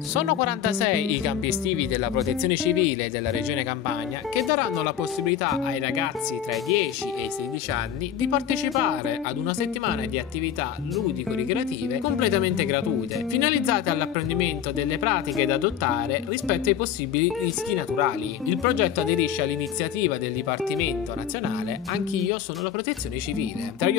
Sono 46 i campi estivi della protezione civile della regione Campania che daranno la possibilità ai ragazzi tra i 10 e i 16 anni di partecipare ad una settimana di attività ludico-ricreative completamente gratuite, finalizzate all'apprendimento delle pratiche da adottare rispetto ai possibili rischi naturali. Il progetto aderisce all'iniziativa del Dipartimento Nazionale Anch'io sono la protezione civile. Tra gli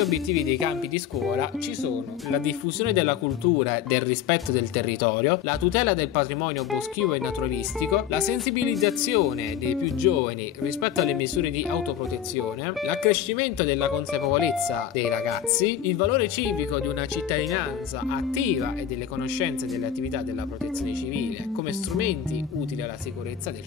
obiettivi dei campi di scuola ci sono la diffusione della cultura del rispetto del territorio, la tutela del patrimonio boschivo e naturalistico, la sensibilizzazione dei più giovani rispetto alle misure di autoprotezione, l'accrescimento della consapevolezza dei ragazzi, il valore civico di una cittadinanza attiva e delle conoscenze delle attività della protezione civile come strumenti utili alla sicurezza del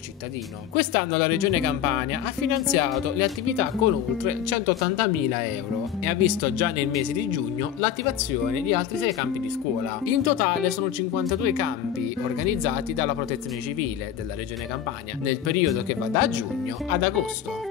cittadino. Quest'anno la Regione Campania ha finanziato le attività con oltre 180.000 euro e ha visto già nel mese di giugno l'attivazione di altri 6 campi di scuola. In totale sono 52 campi organizzati dalla Protezione Civile della Regione Campania nel periodo che va da giugno ad agosto.